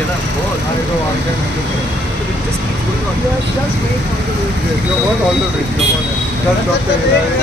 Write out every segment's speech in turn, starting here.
together just keeps going on. You just made all the way. Yes, you all the way. You are That's Dr. Hilary.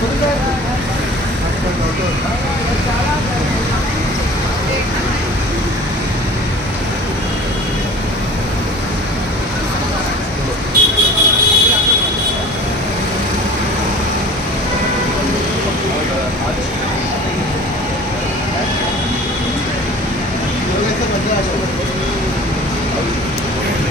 What is?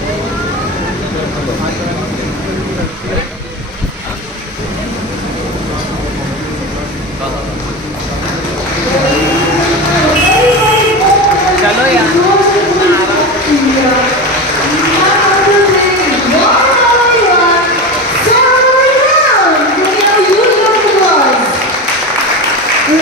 Thank you.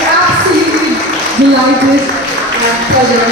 absolutely delighted and pleasure.